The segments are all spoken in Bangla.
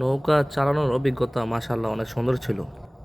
নৌকা চালানোর অভিজ্ঞতা মাশাল্লাহ অনেক সুন্দর ছিল।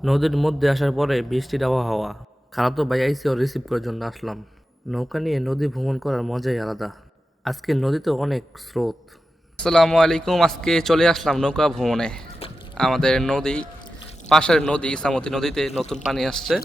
নদীর মধ্যে আসার পরে বৃষ্টির আবহাওয়া খারাপ তো ভাই আইসি ও রিসিভ করার জন্য আসলাম। নৌকা নিয়ে নদী ভ্রমণ করার মজাই আলাদা। আজকে নদীতে অনেক স্রোত। আসসালামু আলাইকুম আজকে চলে আসলাম নৌকা ভ্রমণে। আমাদের নদী পাশের নদী ইসামতি নদীতে নতুন পানি আসছে।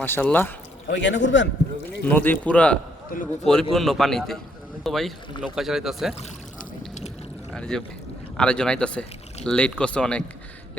মাশাল্লাহ কেন নদী পুরা পরিপূর্ণ পানিতে। তো ভাই নৌকা চালাইতেছে। আর যে আরেকজন আইতাছে। লেট করছে অনেক।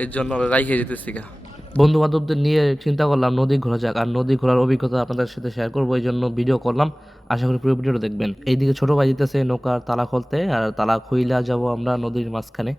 এর জন্য রাইখে যেতেছি গা। বন্ধু বান্ধবদের নিয়ে চিন্তা করলাম, নদী ঘোরা যাক। আর নদী ঘোরার অভিজ্ঞতা আপনাদের সাথে শেয়ার করব, এই জন্য ভিডিও করলাম। আশা করি পুরো ভিডিওটা দেখবেন। এইদিকে ছোটো ভাই দিতেছে নৌকার তালা খুলতে, আর তালা খুইলা যাব আমরা নদীর মাঝখানে।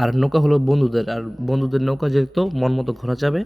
আর নৌকা হলো বন্ধুদের। আর বন্ধুদের নৌকা যেহেতু মন মতো ঘোরা যাবে,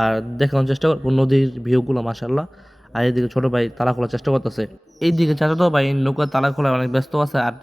আর দেখানোর চেষ্টা করব নদীর ভিউগুলো মাসাল্লাহ আর এইদিকে ছোটো ভাই তালা খোলার চেষ্টা করতেছে। এইদিকে চাচাতো ভাই নৌকা তালা খোলায় অনেক ব্যস্ত আছে, আর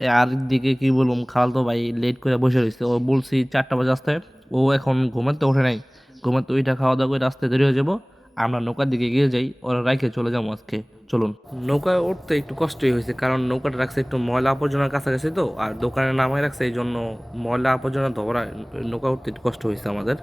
আর দিকে কি বলব, খালাতো ভাই লেট করে বসে রয়েছে। ও বলছি চারটা বাজে আসতে। ও এখন ঘুমাতে ওঠে নাই। ঘুমাতে ওইটা খাওয়া দাওয়া করে আসতে দেরি হয়ে যাব। আমরা নৌকার দিকে গিয়ে যাই, ওরা রাইখে চলে যাব আজকে। চলুন। নৌকায় উঠতে একটু কষ্টই হয়েছে, কারণ নৌকাটা রাখছে একটু ময়লা আবর্জনার কাছাকাছি তো, আর দোকানে নামাই রাখছে এই জন্য ময়লা আবর্জনা ধরা নৌকা উঠতে একটু কষ্ট হয়েছে আমাদের।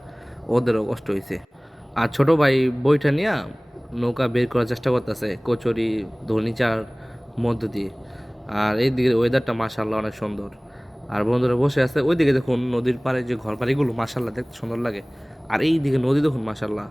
ওদেরও কষ্ট হয়েছে। আর ছোট ভাই বইটা নিয়ে নৌকা বের করার চেষ্টা করতেছে, কচুরি, ধনিচার মধ্য দিয়ে। আর এই দিকে ওয়েদারটা মাশাল্লাহ অনেক সুন্দর। আর বন্ধুরা বসে আছে, ওইদিকে দেখুন নদীর পাড়ে যে ঘর বাড়িগুলো মাশাল্লাহ দেখতে সুন্দর লাগে। আর এই দিকে নদী দেখুন মাশাল্লাহ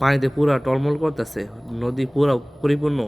পানিতে পুরা টলমল করতেছে, নদী পুরা পরিপূর্ণ।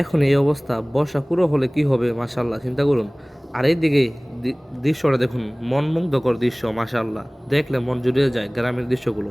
এখন এই অবস্থা, বর্ষা পুরো হলে কি হবে মাশাল্লাহ চিন্তা করুন। আর এইদিকে দৃশ্যটা দেখুন, মনমুগ্ধকর দৃশ্য মাশাল্লাহ দেখলে মন জুড়িয়ে যায় গ্রামের দৃশ্যগুলো।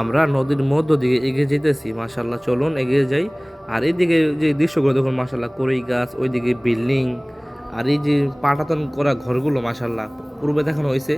আমরা নদীর মধ্য দিকে এগিয়ে যেতেছি মাশাল্লাহ চলুন এগিয়ে যাই। আর এইদিকে যে দৃশ্যগুলো দেখুন মাশাল্লাহ কড়ই গাছ, ওইদিকে বিল্ডিং, আর এই যে পাটাতন করা ঘরগুলো মাশাল্লাহ পূর্বে দেখানো হয়েছে।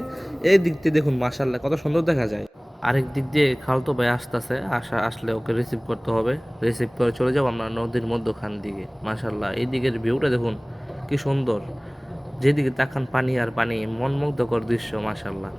এই দিক দিয়ে দেখুন মাশাল্লাহ কত সুন্দর দেখা যায়। আরেক দিক দিয়ে খালতো ভাই আসতেছে, আসা আসলে ওকে রিসিভ করতে হবে। রিসিভ করে চলে যাব আমরা নদীর মধ্যখান দিকে মাশাল্লাহ এই দিকের ভিউটা দেখুন, কি সুন্দর। যেদিকে তাকান পানি আর পানি, মনমুগ্ধকর দৃশ্য মাশাল্লাহ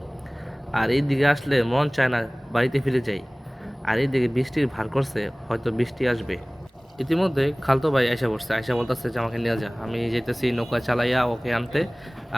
আর এই দিকে আসলে মন চায় না বাড়িতে ফিরে যাই। আর এইদিকে বৃষ্টির ভার করছে, হয়তো বৃষ্টি আসবে। ইতিমধ্যে খালতো ভাই এসে পড়ছে আয়সা বলতেছে যে আমাকে নিয়ে যা। আমি যেতেছি নৌকা চালাইয়া ওকে আনতে।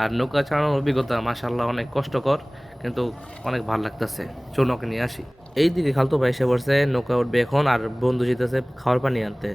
আর নৌকা চালানোর অভিজ্ঞতা মাশাল্লাহ অনেক কষ্টকর, কিন্তু অনেক ভালো লাগতেছে। চলুন ওকে নিয়ে আসি। এইদিকে খালতো ভাই এসে পড়ছে নৌকা উঠবে এখন, আর বন্ধু যেতেছে খাওয়ার পানি আনতে।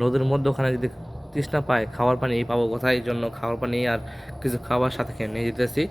নদীর মধ্যে ওখানে যদি তৃষ্ণা পায়, খাওয়ার পানি পাবো কোথায়? এই জন্য খাওয়ার পানি আর কিছু খাবার সাথে খেয়ে নিয়ে যেতেছি।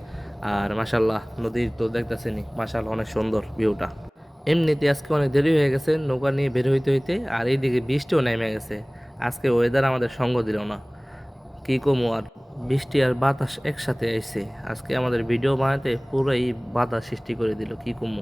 আর মাশাল্লাহ নদীর তো দেখতেছেনি মাশাল্লাহ অনেক সুন্দর ভিউটা। এমনিতে আজকে অনেক দেরি হয়ে গেছে, নৌকা নিয়ে বের হইতে হইতে, আর এইদিকে বৃষ্টিও নেমে গেছে। আজকে ওয়েদার আমাদের সঙ্গ দিল না। কি কমো আর, বৃষ্টি আর বাতাস একসাথে এসে আজকে আমাদের ভিডিও বানাতে পুরোই বাতাস সৃষ্টি করে দিল, কি কমু।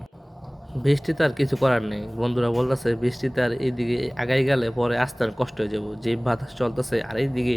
বৃষ্টিতে আর কিছু করার নেই। বন্ধুরা বলতেছে, বৃষ্টিতে আর এইদিকে আগাই গেলে পরে আসতে কষ্ট হয়ে যাব। যে বাতাস চলতেছে, আর এইদিকে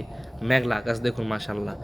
মেঘলা আকাশ দেখুন মাশাল্লাহ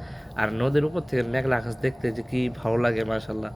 আর নদীর উপর থেকে মেঘলা আকাশ দেখতে যে কি ভালো লাগে মাশাল্লাহ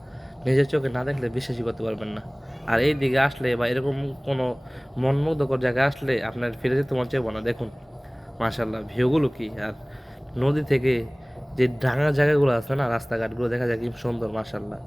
নিজের চোখে না দেখলে বিশ্বাসই করতে পারবেন না। আর এই দিকে আসলে বা এরকম কোনো মনমুগ্ধকর জায়গায় আসলে আপনার ফিরে যেতে মন চাইব না। দেখুন মাশাল্লাহ ভিউগুলো কি? আর নদী থেকে যে ডাঙা জায়গাগুলো আছে না, রাস্তাঘাটগুলো দেখা যায় কি সুন্দর মাশাল্লাহ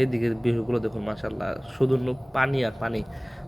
এইদিকে ভিউগুলো দেখুন মাশাল্লাহ শুধু পানি আর পানি।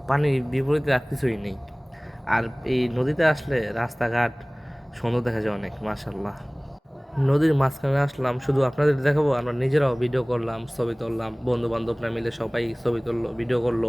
পানির বিপরীতে আর কিছুই নেই। আর এই নদীতে আসলে রাস্তাঘাট সুন্দর দেখা যায় অনেক মাশাল্লাহ নদীর মাঝখানে আসলাম, শুধু আপনাদের দেখাবো, আমরা নিজেরাও ভিডিও করলাম, ছবি তুললাম বন্ধু বান্ধবরা মিলে সবাই ছবি তুললো ভিডিও করল।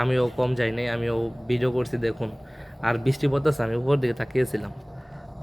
আমিও কম যাই নাই, আমিও ভিডিও করছি, দেখুন। আর বৃষ্টি পড়তেছে, আমি উপর দিকে তাকিয়েছিলাম।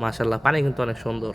মাশাল্লাহ পানি কিন্তু অনেক সুন্দর।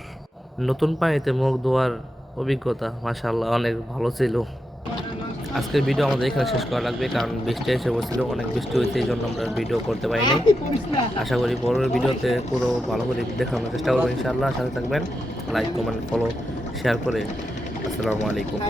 নতুন পানিতে মুখ ধোয়ার অভিজ্ঞতা মাশাল্লাহ অনেক ভালো ছিল। আজকের ভিডিও আমাদের এখানে শেষ করা লাগবে, কারণ বৃষ্টি এসে বসছিল অনেক বৃষ্টি হয়েছে, এই জন্য আমরা ভিডিও করতে পারিনি আশা করি পরের ভিডিওতে পুরো ভালো করে দেখানোর চেষ্টা করব, ইনশাআল্লাহ। সাথে থাকবেন লাইক কমেন্ট ফলো শেয়ার করে। আসসালামু আলাইকুম।